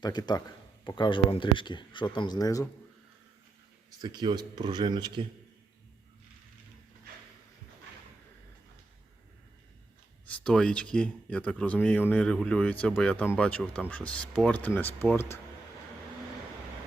Так і так. Покажу вам трішки, що там знизу. Ось такі ось пружиночки. Стоїчки, я так розумію, вони регулюються, бо я там бачив там щось спорт, не спорт.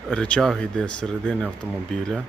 Речаг йде з середини автомобіля.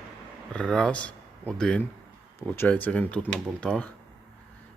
Раз, один. Получається, він тут на болтах.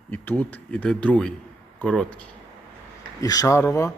І тут іде другий, короткий. І шарова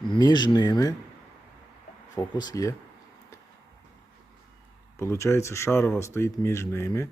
між ними. Фокус є. Получається, шарова стоїть між ними.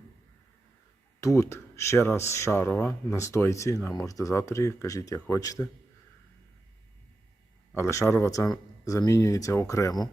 Тут ще раз шарова на стойці, на амортизаторі, кажіть, як хочете. Але шарова це замінюється окремо,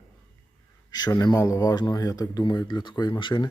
що немало важно, я так думаю, для такої машини.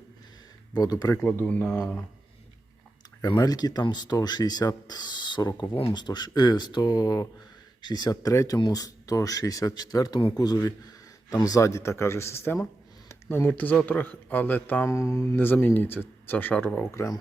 Бо, до прикладу, на Емельки там 160 40 163, 164 кузові. Там ззаді така ж система на амортизаторах, але там не замінюється ця шарова окремо.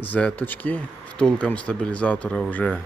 Зеточки, втулкам стабілізатора вже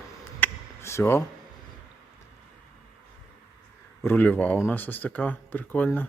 все. Рульова у нас ось така прикольна.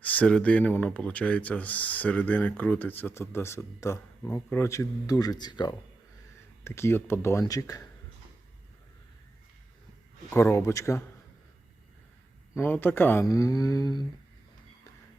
З середини воно, виходить, з середини крутиться туди-сюди. Ну, коротше, дуже цікаво. Такий от подончик. Коробочка. Ну, така.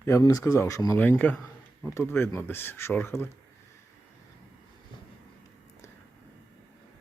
Я б не сказав, що маленька. Ну тут видно десь шорхали.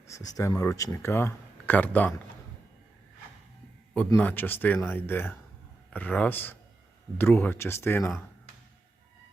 Система ручника. Кардан. Одна частина йде раз, друга частина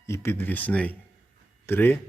і підвісний три,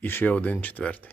і ще один четвертий.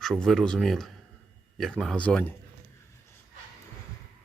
Щоб ви розуміли, як на газоні.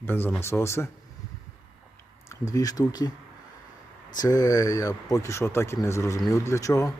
Бензонасоси. Дві штуки. Це я поки що так і не зрозумів для чого.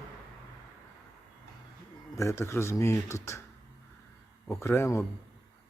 Я так розумію, тут окремо.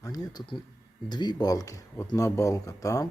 А ні, тут дві балки. Одна балка там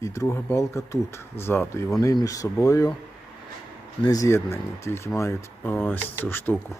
і друга балка тут ззаду. І вони між собою не з'єднані, тільки мають ось цю штуку.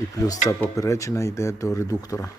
І плюс ця поперечина йде до редуктора.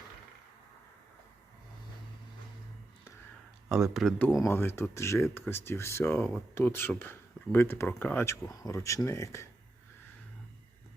Але придумали тут жидкості, все, от тут, щоб робити прокачку, ручник.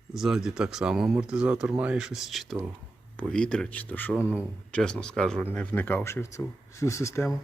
Ззаді так само амортизатор має щось, чи то повітря, чи то що. Ну, чесно скажу, не вникавши в цю всю систему.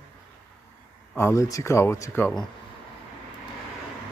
Але цікаво, цікаво.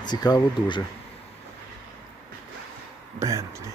Цікаво дуже. Бентлі.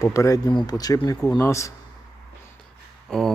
Попередньому подшипнику у нас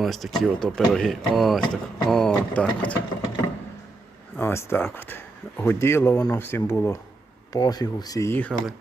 ось такі от пироги. Ось так. О, так от. Ось так от. Годіло воно, всім було пофігу, всі їхали.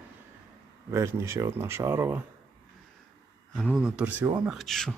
Верхніше одна шарова. А ну на торсіонах чи що?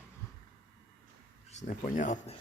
Щось непонятне.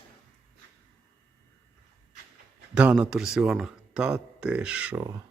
Да, на торсіонах. Та ти що?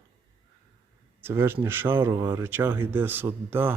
Це верхня шарова, речаг йде сюди.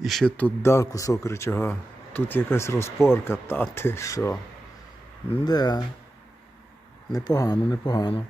І ще туди кусок речага. Тут якась розпорка, та ти що? Да. Непогано, непогано.